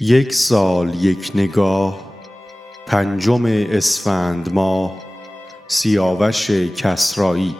یک سال یک نگاه پنجم اسفند ماه سیاوش کسرایی.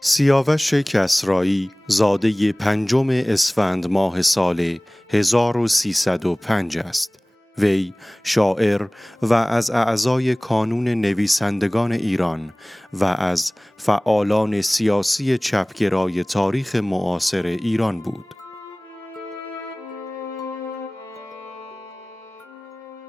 سیاوش کسرایی زاده پنجم اسفند ماه سال 1305 است. وی شاعر و از اعضای کانون نویسندگان ایران و از فعالان سیاسی چپگرای تاریخ معاصر ایران بود.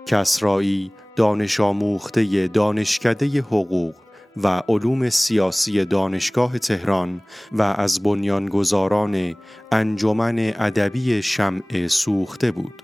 کسرایی دانش آموخته دانشکده حقوق و علوم سیاسی دانشگاه تهران و از بنیانگذاران انجمن ادبی شمع سوخته بود.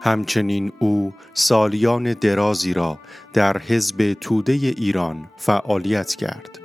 همچنین او سالیان درازی را در حزب توده ایران فعالیت کرد.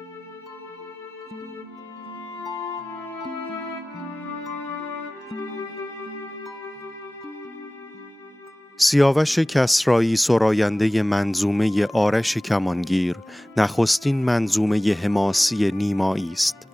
سیاوش کسرایی سراینده منظومه آرش کمانگیر نخستین منظومه حماسی نیمایی است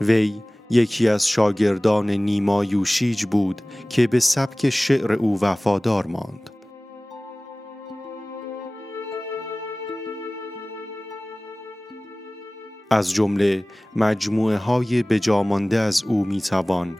وی یکی از شاگردان نیما یوشیج بود که به سبک شعر او وفادار ماند. از جمله مجموعه های بجامانده از او می‌توان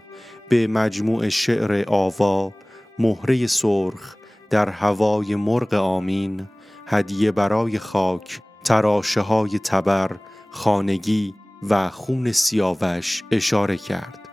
به مجموع شعر آوا، مهره سرخ، در هوای مرغ آمین هدیه برای خاک تراشه های تبر خانگی و خون سیاوش اشاره کرد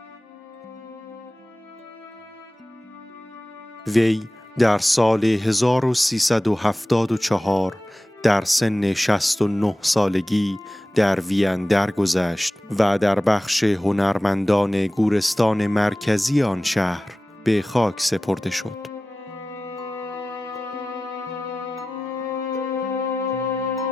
وی در سال 1374 در سن 69 سالگی در وین درگذشت و در بخش هنرمندان گورستان مرکزی آن شهر به خاک سپرده شد.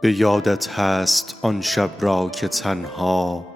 به یادت هست آن شب را که تنها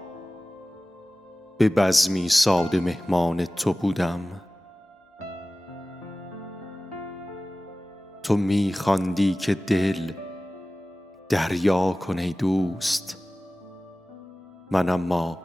به بزمی ساده مهمان تو بودم. تو می خواندی که دل دریا کن ای دوست. من اما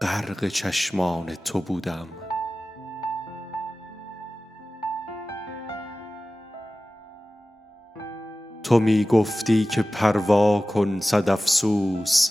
غرق چشمان تو بودم. تو می گفتی که پروا کن صد افسوس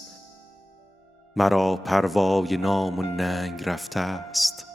مرا پروای نام و ننگ رفته است.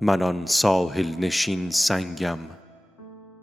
من آن ساحل نشین سنگم.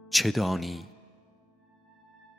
چه دانی؟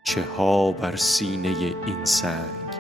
چه ها بر سینه این سنگ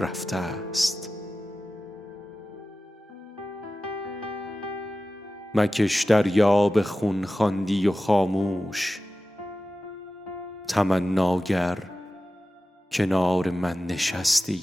رفته است. مکش دریا به خون خواندی و خاموش. تمناگر کنار من نشستی.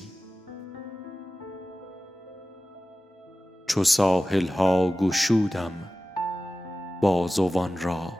چو ساحل ها گشودم بازوان را.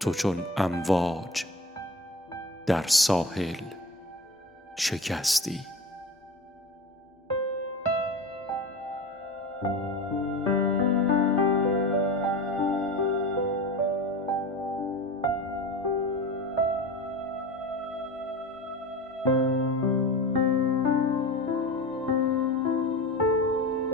تو چون امواج در ساحل شکستی.